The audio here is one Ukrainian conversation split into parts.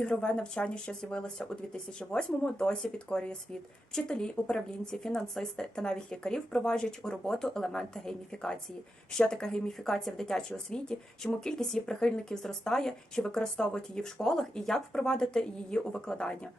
Ігрове навчання, що з'явилося у 2008-му, досі підкорює світ. Вчителі, управлінці, фінансисти та навіть лікарі впроваджують у роботу елементи гейміфікації. Що таке гейміфікація в дитячій освіті? Чому кількість її прихильників зростає? Чи використовують її в школах і як впровадити її у викладання?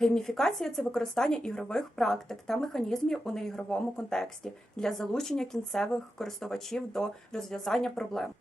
Гейміфікація це використання ігрових практик та механізмів у неігровому контексті для залучення кінцевих користувачів до розв'язання проблем.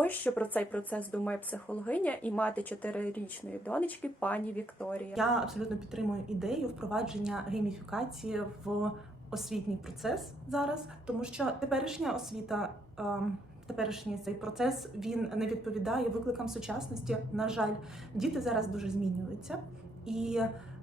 Ось що про цей процес думає психологиня і мати чотирирічної донечки пані Вікторія. Я абсолютно підтримую ідею впровадження гейміфікації в освітній процес зараз, тому що теперішня освіта. ем, Теперішній цей процес він не відповідає викликам сучасності. На жаль, діти зараз дуже змінюються, і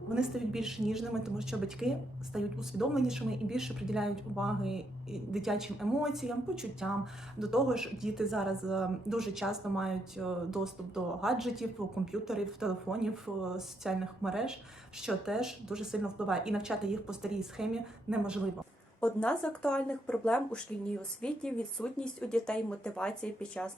вони стають більш ніжними, тому що батьки стають усвідомленішими і більше приділяють уваги дитячим емоціям, почуттям. До того ж, діти зараз е, дуже часто мають е, доступ до гаджетів, комп'ютерів, телефонів, е, соціальних мереж, що теж дуже сильно впливає, і навчати їх по старій схемі неможливо. Одна з актуальних проблем у шкільній освіті відсутність у дітей мотивації під час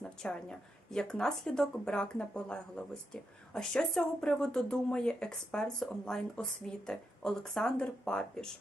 навчання, як наслідок брак наполегливості. А що з цього приводу думає експерт з онлайн освіти Олександр Папіш?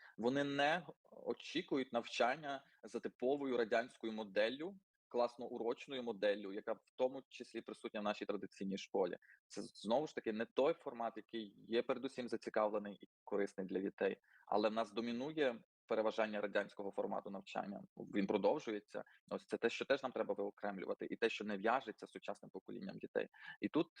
Вони не очікують навчання за типовою радянською моделлю, класно урочною моделлю, яка в тому числі присутня в нашій традиційній школі. Це знову ж таки не той формат, який є передусім зацікавлений і корисний для дітей, але в нас домінує переважання радянського формату навчання. Він продовжується. Ось це те, що теж нам треба виокремлювати, і те, що не в'яжеться з сучасним поколінням дітей. І тут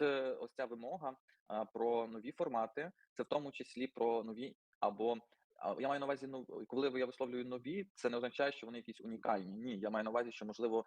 е, ось ця вимога про нові формати, це в тому числі про нові або я маю на увазі, ну коли я висловлюю нові, це не означає, що вони якісь унікальні. Ні, я маю на увазі, що можливо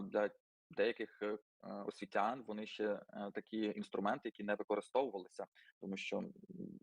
для деяких е, освітян вони ще е, такі інструменти, які не використовувалися, тому що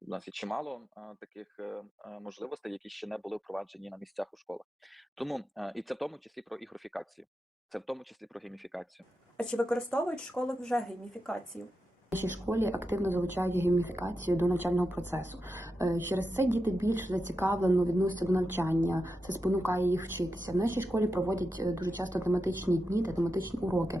у нас є чимало а, таких е, е, можливостей, які ще не були впроваджені на місцях у школах. Тому е, і це в тому числі про ігрофікацію, це в тому числі про гейміфікацію. А чи використовують школи вже гейміфікацію? В нашій школі активно залучають гейміфікацію до навчального процесу. Е, Через це діти більш зацікавлено відносяться до навчання, це спонукає їх вчитися. В нашій школі проводять е, дуже часто тематичні дні та тематичні уроки.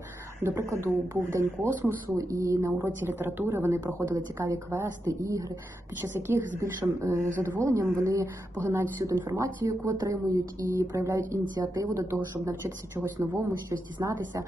До прикладу, був день космосу, і на уроці літератури вони проходили цікаві квести, ігри, під час яких з більшим е, задоволенням вони поглинають всю ту інформацію, яку отримують, і проявляють ініціативу до того, щоб навчитися чогось новому, щось дізнатися.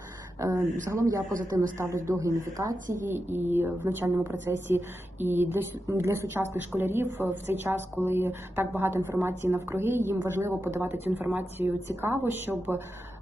Загалом я позитивно ставлюсь до гейміфікації і в навчальному процесі, і для с- для сучасних школярів е, в цей час, коли так багато інформації навкруги, їм важливо подавати цю інформацію цікаво, щоб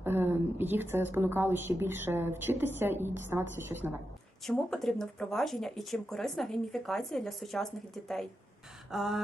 е, їх це спонукало ще більше вчитися і дізнаватися щось нове. Чому потрібно впровадження і чим корисна гейміфікація для сучасних дітей?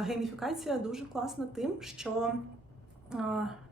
Гейміфікація дуже класна тим, що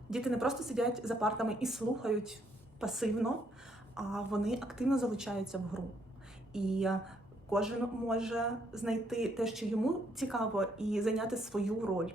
діти не просто сидять за партами і слухають пасивно, а вони активно залучаються в гру. І кожен може знайти те, що йому цікаво, і зайняти свою роль.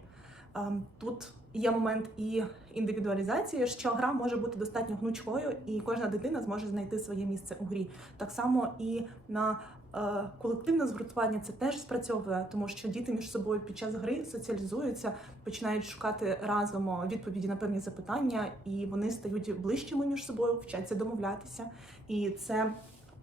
Тут є момент і індивідуалізації, що гра може бути достатньо гнучкою, і кожна дитина зможе знайти своє місце у грі. Так само і на Е, Колективне згуртування це теж спрацьовує, тому що діти між собою під час гри соціалізуються, починають шукати разом відповіді на певні запитання, і вони стають ближчими між собою, вчаться домовлятися. І це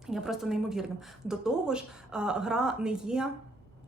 є просто неймовірним. До того ж, е, гра не є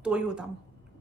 тою там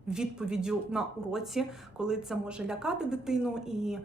відповіддю на уроці, коли це може лякати дитину, і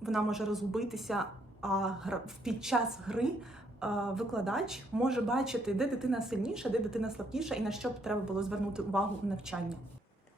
вона може розгубитися. А під час гри е, викладач може бачити, де дитина сильніша, де дитина слабкіша, і на що б треба було звернути увагу у навчанні.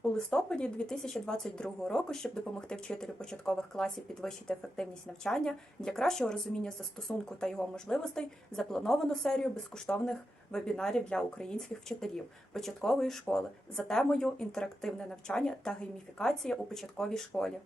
У листопаді 2022 року, щоб допомогти вчителю початкових класів підвищити ефективність навчання для кращого розуміння застосунку та його можливостей, заплановано серію безкоштовних вебінарів для українських вчителів початкової школи за темою інтерактивне навчання та гейміфікація у початковій школі.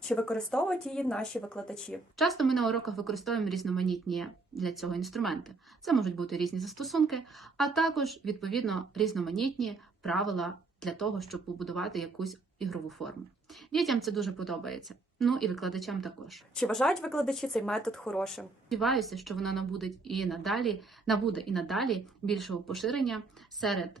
Чи використовують її наші викладачі? Часто ми на уроках використовуємо різноманітні для цього інструменти. Це можуть бути різні застосунки, а також відповідно різноманітні правила для того, щоб побудувати якусь ігрову форму. Дітям це дуже подобається. Ну і викладачам також. Чи вважають викладачі цей метод хорошим? Сподіваюся, що вона набуде і надалі набуде і надалі більшого поширення серед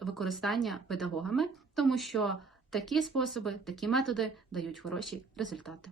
використання педагогами, тому що такі способи, такі методи дають хороші результати.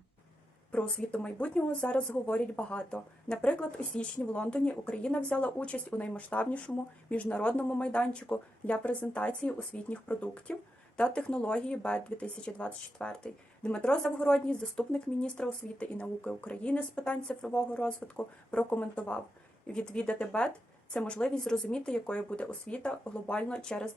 Про освіту майбутнього зараз говорять багато. Наприклад, у січні в Лондоні Україна взяла участь у наймасштабнішому міжнародному майданчику для презентації освітніх продуктів та технології БЕД 2024. Дмитро Завгородній, заступник міністра освіти і науки України з питань цифрового розвитку, прокоментував: відвідати БЕД це можливість зрозуміти, якою буде освіта глобально через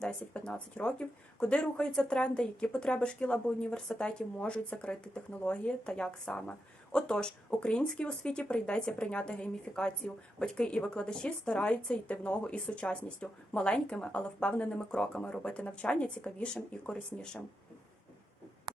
10-15 років, куди рухаються тренди, які потреби шкіл або університетів можуть закрити технології та як саме. Отож, українській освіті прийдеться прийняти гейміфікацію. Батьки і викладачі стараються йти в ногу із сучасністю, маленькими, але впевненими кроками робити навчання цікавішим і кориснішим.